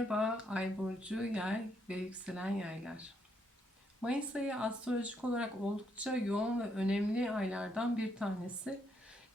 Merhaba Ay burcu, Yay ve yükselen Yaylar. Mayıs ayı astrolojik olarak oldukça yoğun ve önemli aylardan bir tanesi.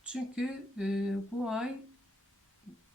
Çünkü e, bu ay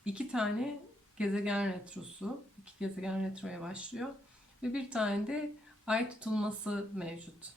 iki tane gezegen retrosu, iki gezegen retroya başlıyor ve bir tane de ay tutulması mevcut.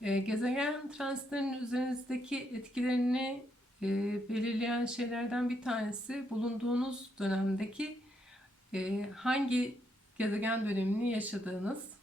E, gezegen transitlerinin üzerinizdeki etkilerini e, belirleyen şeylerden bir tanesi bulunduğunuz dönemdeki hangi gezegen dönemini yaşadığınız.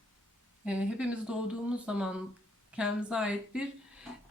E, hepimiz doğduğumuz zaman kendimize ait bir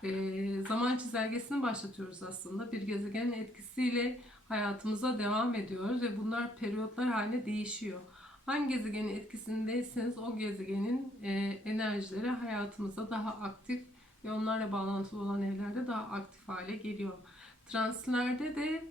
e, zaman çizelgesini başlatıyoruz aslında. Bir gezegenin etkisiyle hayatımıza devam ediyoruz ve bunlar periyotlar haline değişiyor. Hangi gezegenin etkisindeyseniz o gezegenin e, enerjileri hayatımıza daha aktif ve onlarla bağlantılı olan evlerde daha aktif hale geliyor. Translerde de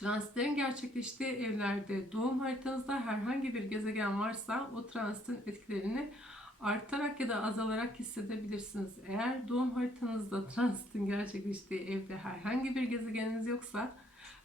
transitlerin gerçekleştiği evlerde doğum haritanızda herhangi bir gezegen varsa o transitin etkilerini artarak ya da azalarak hissedebilirsiniz. Eğer doğum haritanızda transitin gerçekleştiği evde herhangi bir gezegeniniz yoksa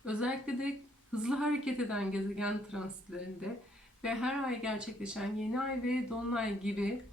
özellikle de hızlı hareket eden gezegen transitlerinde ve her ay gerçekleşen yeni ay ve dolunay gibi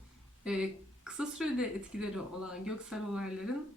e, kısa süreli etkileri olan göksel olayların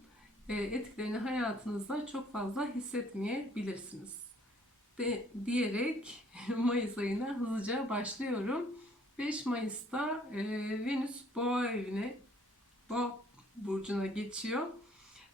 e, etkilerini hayatınızda çok fazla hissetmeyebilirsiniz. De, diyerek Mayıs ayına hızlıca başlıyorum. 5 Mayıs'ta e, Venüs Boğa evine, Boğa burcuna geçiyor.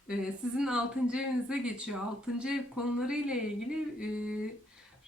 E, sizin 6. evinize geçiyor. 6. ev konuları ile ilgili e,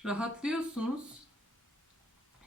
rahatlıyorsunuz,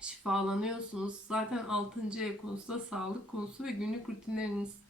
şifalanıyorsunuz. Zaten 6. ev konusu da sağlık konusu ve günlük rutinleriniz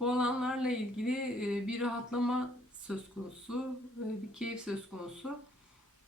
bu alanlarla ilgili e, bir rahatlama söz konusu, e, bir keyif söz konusu.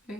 E,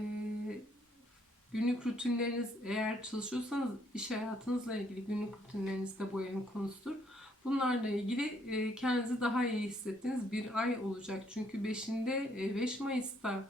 günlük rutinleriniz eğer çalışıyorsanız iş hayatınızla ilgili günlük rutinleriniz de bu evin konusudur. Bunlarla ilgili kendinizi daha iyi hissettiğiniz bir ay olacak. Çünkü 5'inde 5 Mayıs'ta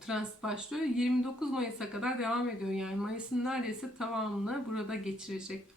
transit başlıyor. 29 Mayıs'a kadar devam ediyor. Yani Mayıs'ın neredeyse tamamını burada geçirecek.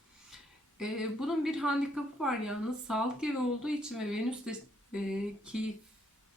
E, bunun bir handikapı var yalnız. Sağlık evi olduğu için ve Venüs de e, keyif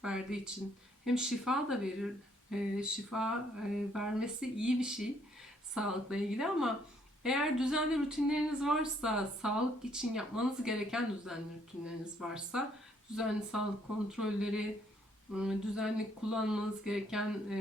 verdiği için hem şifa da verir. E, şifa e, vermesi iyi bir şey sağlıkla ilgili ama eğer düzenli rutinleriniz varsa, sağlık için yapmanız gereken düzenli rutinleriniz varsa, düzenli sağlık kontrolleri, ıı, düzenli kullanmanız gereken e,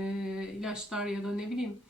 ilaçlar ya da ne bileyim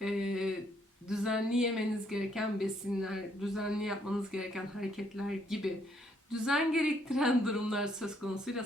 e, düzenli yemeniz gereken besinler, düzenli yapmanız gereken hareketler gibi düzen gerektiren durumlar söz konusuyla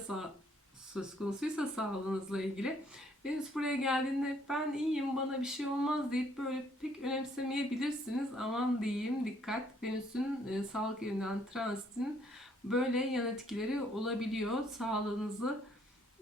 söz konusuysa sağlığınızla ilgili Venüs buraya geldiğinde ben iyiyim bana bir şey olmaz deyip böyle pek önemsemeyebilirsiniz. Aman diyeyim dikkat Venüs'ün e, sağlık evinden transitin böyle yan etkileri olabiliyor. Sağlığınızı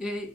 e,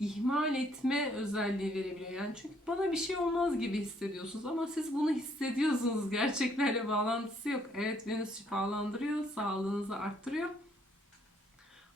ihmal etme özelliği verebiliyor. Yani çünkü bana bir şey olmaz gibi hissediyorsunuz ama siz bunu hissediyorsunuz. Gerçeklerle bağlantısı yok. Evet Venüs şifalandırıyor, sağlığınızı arttırıyor.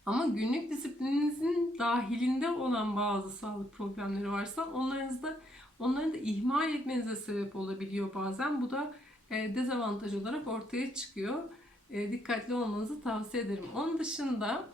Ama günlük disiplininizin dahilinde olan bazı sağlık problemleri varsa onlarınızda onları da ihmal etmenize sebep olabiliyor bazen. Bu da e, dezavantaj olarak ortaya çıkıyor. E, dikkatli olmanızı tavsiye ederim. Onun dışında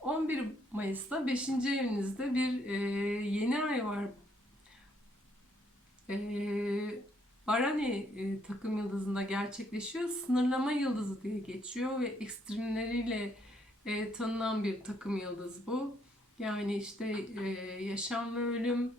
11 Mayıs'ta 5. evinizde bir e, yeni ay var. Barani takım yıldızında gerçekleşiyor. Sınırlama yıldızı diye geçiyor ve ekstremleriyle e, tanınan bir takım yıldız bu. Yani işte e, yaşam ve ölüm,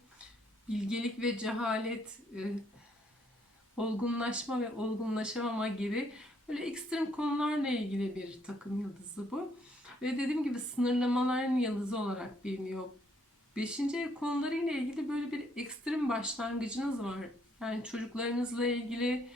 bilgelik ve cehalet, e, olgunlaşma ve olgunlaşamama gibi böyle ekstrem konularla ilgili bir takım yıldızı bu. Ve dediğim gibi sınırlamaların yıldızı olarak biliniyor. Beşinci ev konuları ile ilgili böyle bir ekstrem başlangıcınız var. Yani çocuklarınızla ilgili,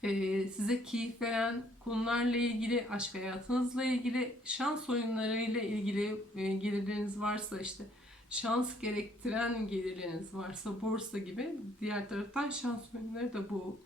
size keyif veren konularla ilgili, aşk hayatınızla ilgili, şans oyunlarıyla ilgili e, gelirleriniz varsa işte şans gerektiren gelirleriniz varsa borsa gibi diğer taraftan şans oyunları da bu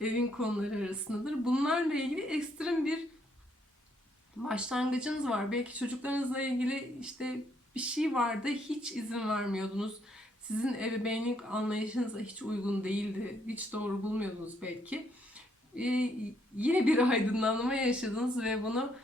evin konuları arasındadır. Bunlarla ilgili ekstrem bir başlangıcınız var. Belki çocuklarınızla ilgili işte bir şey vardı hiç izin vermiyordunuz. Sizin ebeveynlik anlayışınıza hiç uygun değildi. Hiç doğru bulmuyordunuz belki. Ee, yine bir aydınlanma yaşadınız ve bunu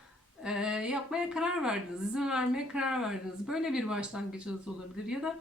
e, yapmaya karar verdiniz. izin vermeye karar verdiniz. Böyle bir başlangıcınız olabilir. Ya da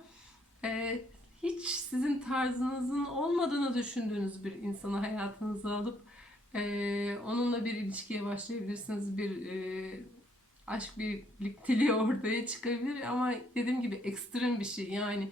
e, hiç sizin tarzınızın olmadığını düşündüğünüz bir insanı hayatınıza alıp e, onunla bir ilişkiye başlayabilirsiniz. Bir aşk birlikteliği ortaya çıkabilir ama dediğim gibi ekstrem bir şey yani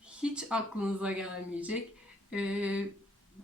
hiç aklınıza gelmeyecek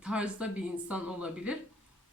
tarzda bir insan olabilir.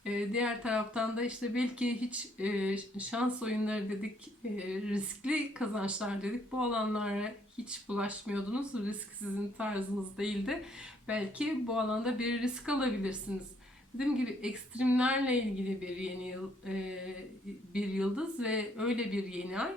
E, diğer taraftan da işte belki hiç e, şans oyunları dedik, e, riskli kazançlar dedik. Bu alanlara hiç bulaşmıyordunuz. Risk sizin tarzınız değildi. Belki bu alanda bir risk alabilirsiniz. Dediğim gibi ekstremlerle ilgili bir yeni yıl, e, bir yıldız ve öyle bir yeni ay.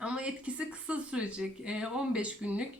Ama etkisi kısa sürecek. E, 15 günlük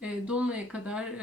e, dolunaya kadar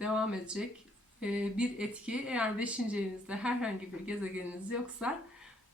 devam edecek bir etki. Eğer 5. evinizde herhangi bir gezegeniniz yoksa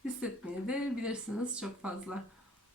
hissetmeye de bilirsiniz çok fazla.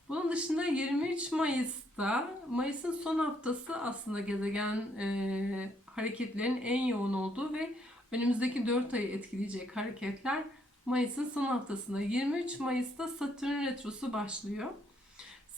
Bunun dışında 23 Mayıs'ta, Mayıs'ın son haftası aslında gezegen e, hareketlerin en yoğun olduğu ve önümüzdeki 4 ayı etkileyecek hareketler Mayıs'ın son haftasında. 23 Mayıs'ta Satürn retrosu başlıyor.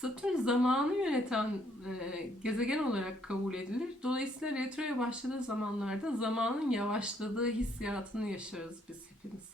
Satürn zamanı yöneten e, gezegen olarak kabul edilir. Dolayısıyla retroya başladığı zamanlarda zamanın yavaşladığı hissiyatını yaşarız biz hepimiz.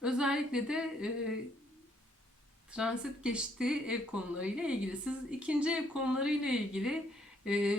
Özellikle de e, transit geçtiği ev konularıyla ilgili. Siz ikinci ev konularıyla ilgili e,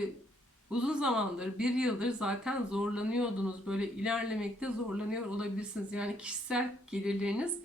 uzun zamandır, bir yıldır zaten zorlanıyordunuz. Böyle ilerlemekte zorlanıyor olabilirsiniz. Yani kişisel gelirleriniz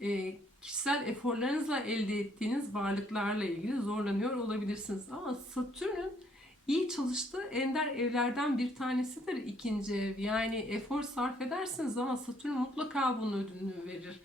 e, kişisel eforlarınızla elde ettiğiniz varlıklarla ilgili zorlanıyor olabilirsiniz. Ama Satürn'ün iyi çalıştığı ender evlerden bir tanesidir ikinci ev. Yani efor sarf edersiniz ama Satürn mutlaka bunun ödününü verir.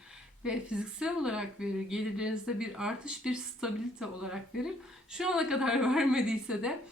Ve fiziksel olarak verir. Gelirlerinizde bir artış, bir stabilite olarak verir. Şu ana kadar vermediyse de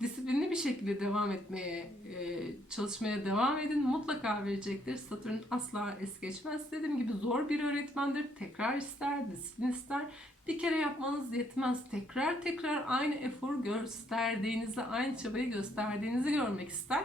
disiplinli bir şekilde devam etmeye, e, çalışmaya devam edin. Mutlaka verecektir. Satürn asla es geçmez. Dediğim gibi zor bir öğretmendir. Tekrar ister, disiplin ister. Bir kere yapmanız yetmez. Tekrar tekrar aynı efor gösterdiğinizi, aynı çabayı gösterdiğinizi görmek ister.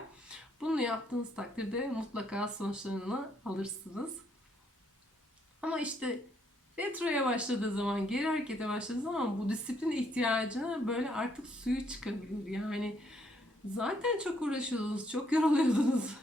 Bunu yaptığınız takdirde mutlaka sonuçlarını alırsınız. Ama işte Retroya başladığı zaman, geri harekete başladığı zaman bu disiplin ihtiyacına böyle artık suyu çıkabilir. Yani zaten çok uğraşıyordunuz, çok yoruluyordunuz.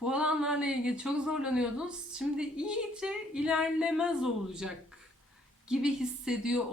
Bu alanlarla ilgili çok zorlanıyordunuz. Şimdi iyice ilerlemez olacak gibi hissediyor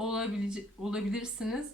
olabilirsiniz.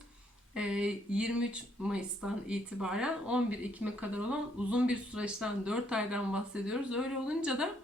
23 Mayıs'tan itibaren 11 Ekim'e kadar olan uzun bir süreçten 4 aydan bahsediyoruz. Öyle olunca da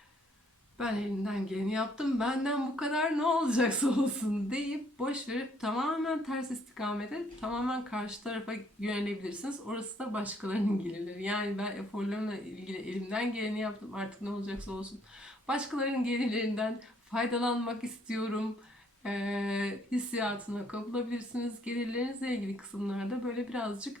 ben elimden geleni yaptım. Benden bu kadar ne olacaksa olsun deyip boş verip tamamen ters istikamete tamamen karşı tarafa yönelebilirsiniz. Orası da başkalarının gelirleri. Yani ben eforlarımla ilgili elimden geleni yaptım. Artık ne olacaksa olsun. Başkalarının gelirlerinden faydalanmak istiyorum. E, hissiyatına kapılabilirsiniz. Gelirlerinizle ilgili kısımlarda böyle birazcık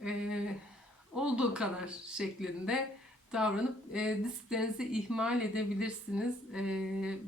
e, olduğu kadar şeklinde davranıp e, disiplininizi ihmal edebilirsiniz. E,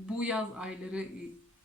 bu yaz ayları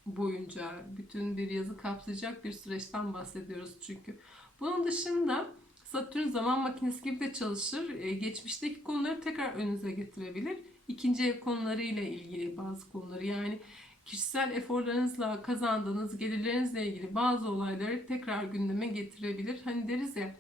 boyunca bütün bir yazı kapsayacak bir süreçten bahsediyoruz çünkü. Bunun dışında Satürn zaman makinesi gibi de çalışır. E, geçmişteki konuları tekrar önünüze getirebilir. İkinci ev konularıyla ilgili bazı konuları yani kişisel eforlarınızla kazandığınız gelirlerinizle ilgili bazı olayları tekrar gündeme getirebilir. Hani deriz ya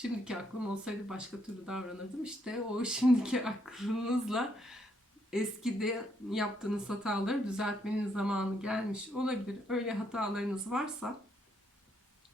Şimdiki aklım olsaydı başka türlü davranırdım. İşte o şimdiki aklınızla eskide yaptığınız hataları düzeltmenin zamanı gelmiş olabilir. Öyle hatalarınız varsa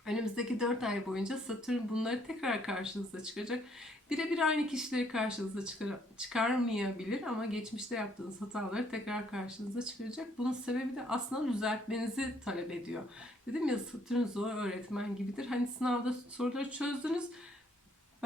önümüzdeki 4 ay boyunca Satürn bunları tekrar karşınıza çıkacak. Birebir aynı kişileri karşınıza çıkar, çıkarmayabilir ama geçmişte yaptığınız hataları tekrar karşınıza çıkaracak. Bunun sebebi de aslında düzeltmenizi talep ediyor. Dedim ya Satürn zor öğretmen gibidir. Hani sınavda soruları çözdünüz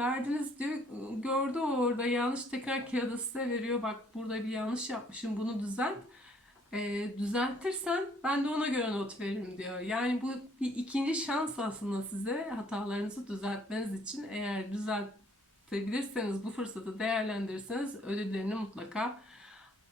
verdiniz diyor. Gördü orada yanlış tekrar kağıdı size veriyor. Bak burada bir yanlış yapmışım bunu düzelt. E, düzeltirsen ben de ona göre not veririm diyor. Yani bu bir ikinci şans aslında size hatalarınızı düzeltmeniz için. Eğer düzeltebilirseniz bu fırsatı değerlendirirseniz ödüllerini mutlaka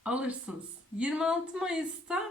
alırsınız. 26 Mayıs'ta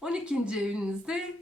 12. evinizde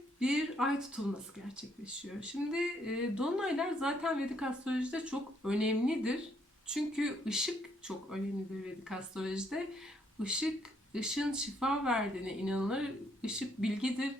ay tutulması gerçekleşiyor. Şimdi e, dolunaylar zaten Vedik astrolojide çok önemlidir. Çünkü ışık çok önemlidir Vedik astrolojide. Işık, ışın şifa verdiğine inanılır. Işık bilgidir.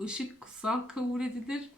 Işık kutsal kabul edilir.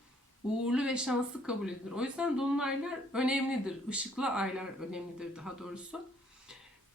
uğurlu ve şanslı kabul edilir. O yüzden dolunaylar önemlidir. Işıklı aylar önemlidir daha doğrusu.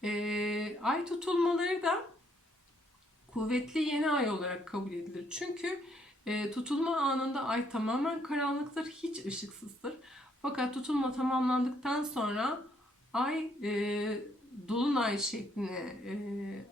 Ee, ay tutulmaları da kuvvetli yeni ay olarak kabul edilir. Çünkü e, tutulma anında ay tamamen karanlıktır, hiç ışıksızdır. Fakat tutulma tamamlandıktan sonra ay e, dolunay şeklini e,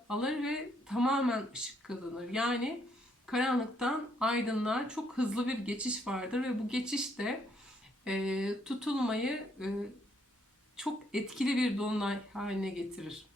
alır ve tamamen ışık kazanır. Yani karanlıktan aydınlığa çok hızlı bir geçiş vardır ve bu geçiş de e, tutulmayı e, çok etkili bir dolunay haline getirir.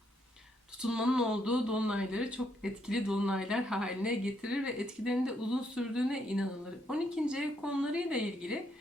Tutulmanın olduğu dolunayları çok etkili dolunaylar haline getirir ve etkilerinde uzun sürdüğüne inanılır. 12. ev konularıyla ilgili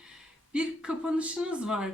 bir kapanışınız var,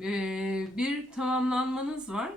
e, bir tamamlanmanız var.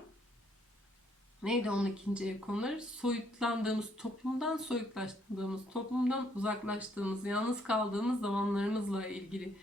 Neydi 12. ev konuları? Soyutlandığımız, toplumdan soyutlaştığımız, toplumdan uzaklaştığımız, yalnız kaldığımız zamanlarımızla ilgili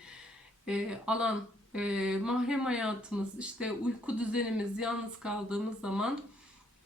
e, alan, e, mahrem hayatımız, işte uyku düzenimiz, yalnız kaldığımız zaman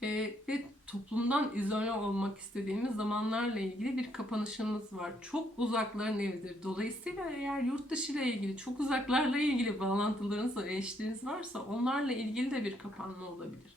e, ve toplumdan izole olmak istediğimiz zamanlarla ilgili bir kapanışımız var. Çok uzakların evidir. Dolayısıyla eğer yurt dışı ile ilgili, çok uzaklarla ilgili bağlantılarınız ve eşliğiniz varsa onlarla ilgili de bir kapanma olabilir.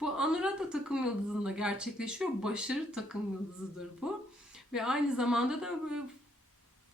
Bu Anuradha takım yıldızında gerçekleşiyor. Başarı takım yıldızıdır bu. Ve aynı zamanda da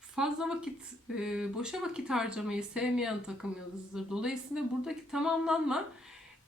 fazla vakit, e, boşa vakit harcamayı sevmeyen takım yıldızıdır. Dolayısıyla buradaki tamamlanma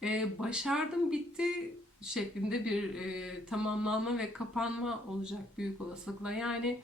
e, başardım bitti şeklinde bir e, tamamlanma ve kapanma olacak büyük olasılıkla. Yani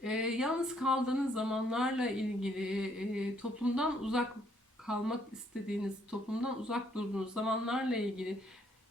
e, yalnız kaldığınız zamanlarla ilgili e, toplumdan uzak kalmak istediğiniz, toplumdan uzak durduğunuz zamanlarla ilgili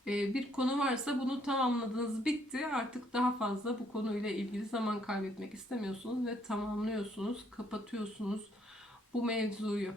e, bir konu varsa bunu tamamladınız, bitti. Artık daha fazla bu konuyla ilgili zaman kaybetmek istemiyorsunuz ve tamamlıyorsunuz, kapatıyorsunuz bu mevzuyu.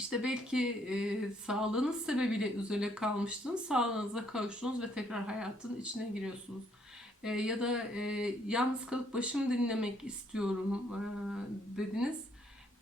İşte belki e, sağlığınız sebebiyle üzere kalmıştınız, sağlığınıza kavuştunuz ve tekrar hayatın içine giriyorsunuz. E, ya da e, yalnız kalıp başımı dinlemek istiyorum e, dediniz.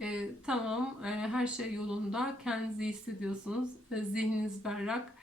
E, tamam, e, her şey yolunda, kendinizi hissediyorsunuz, e, zihniniz berrak,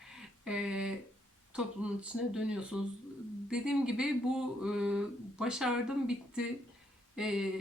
e, toplumun içine dönüyorsunuz. Dediğim gibi bu e, başardım, bitti. E,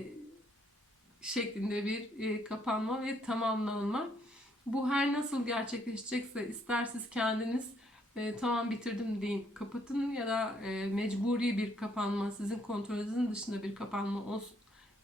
şeklinde bir e, kapanma ve tamamlanma. Bu her nasıl gerçekleşecekse ister siz kendiniz e, tamam bitirdim deyin kapatın ya da e, mecburi bir kapanma sizin kontrolünüzün dışında bir kapanma olsun.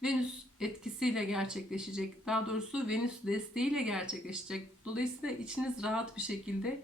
Venüs etkisiyle gerçekleşecek. Daha doğrusu Venüs desteğiyle gerçekleşecek. Dolayısıyla içiniz rahat bir şekilde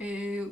e,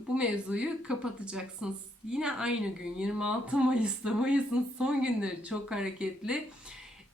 bu mevzuyu kapatacaksınız. Yine aynı gün 26 Mayıs'ta Mayıs'ın son günleri çok hareketli.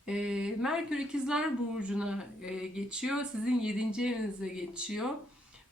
E, Merkür ikizler burcuna e, geçiyor. Sizin 7. evinize geçiyor.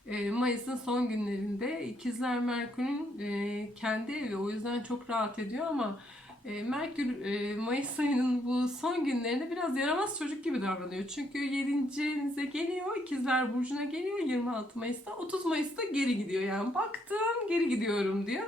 E, Mayıs'ın son günlerinde ikizler Merkür'ün e, kendi evi o yüzden çok rahat ediyor ama e, Merkür e, Mayıs ayının bu son günlerinde biraz yaramaz çocuk gibi davranıyor. Çünkü 7. evinize geliyor, ikizler burcuna geliyor 26 Mayıs'ta. 30 Mayıs'ta geri gidiyor yani. Baktım geri gidiyorum diyor.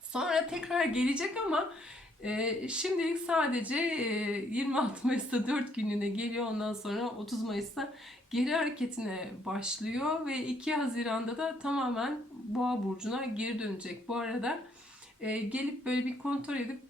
Sonra tekrar gelecek ama e, şimdilik sadece e, 26 Mayıs'ta 4 günlüğüne geliyor. Ondan sonra 30 Mayıs'ta geri hareketine başlıyor ve 2 Haziran'da da tamamen Boğa burcuna geri dönecek. Bu arada e, gelip böyle bir kontrol edip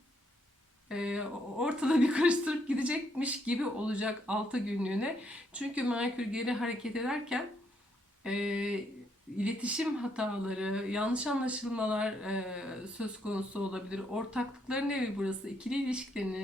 e, ortada bir karıştırıp gidecekmiş gibi olacak 6 günlüğüne. Çünkü Merkür geri hareket ederken e, iletişim hataları, yanlış anlaşılmalar e, söz konusu olabilir. Ortaklıkların evi burası, ikili ilişkilerin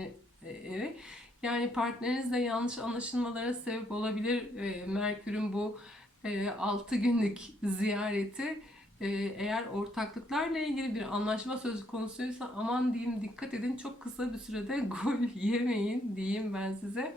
e, evi. Yani partnerinizle yanlış anlaşılmalara sebep olabilir e, Merkür'ün bu e, 6 günlük ziyareti. E, eğer ortaklıklarla ilgili bir anlaşma söz konusuysa aman diyeyim dikkat edin çok kısa bir sürede gol yemeyin diyeyim ben size.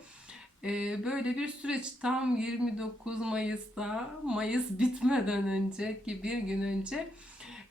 Ee, böyle bir süreç tam 29 Mayıs'ta Mayıs bitmeden önce ki bir gün önce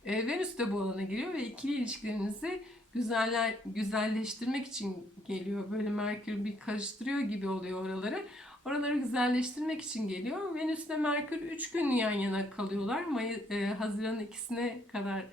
e, Venüs de bu alana giriyor ve ikili ilişkilerinizi güzeller, güzelleştirmek için geliyor. Böyle Merkür bir karıştırıyor gibi oluyor oraları. Oraları güzelleştirmek için geliyor. Venüs ile Merkür 3 gün yan yana kalıyorlar. Mayıs, e, Haziran'ın ikisine kadar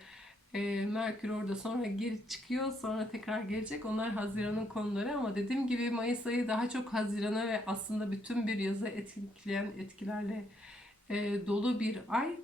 e, Merkür orada sonra geri çıkıyor sonra tekrar gelecek. Onlar Haziran'ın konuları ama dediğim gibi Mayıs ayı daha çok Haziran'a ve aslında bütün bir yazı etkileyen etkilerle e, dolu bir ay.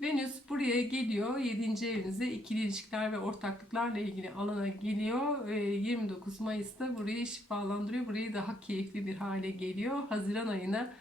Venüs buraya geliyor. 7. evinize ikili ilişkiler ve ortaklıklarla ilgili alana geliyor. Ee, 29 Mayıs'ta burayı şifalandırıyor. Burayı daha keyifli bir hale geliyor. Haziran ayına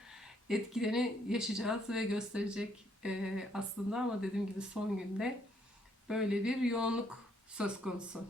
etkilerini yaşayacağız ve gösterecek e, aslında ama dediğim gibi son günde böyle bir yoğunluk söz konusu.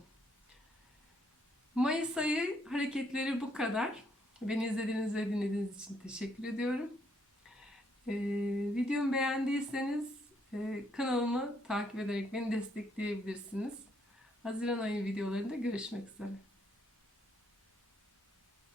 Mayıs ayı hareketleri bu kadar. Beni izlediğiniz ve dinlediğiniz için teşekkür ediyorum. Ee, videomu beğendiyseniz e, kanalımı takip ederek beni destekleyebilirsiniz. Haziran ayı videolarında görüşmek üzere.